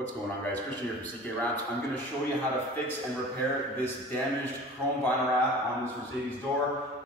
What's going on guys, Christian here from CK Wraps. I'm going to show you how to fix and repair this damaged chrome vinyl wrap on this Mercedes door.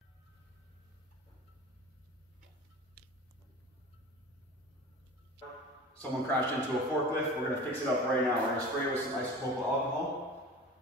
Someone crashed into a forklift, we're going to fix it up right now. We're going to spray it with some isopropyl alcohol.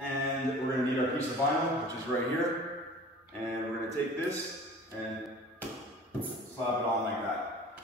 And we're going to need our piece of vinyl, which is right here. And we're going to take this and slap it on like that.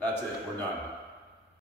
That's it, we're done.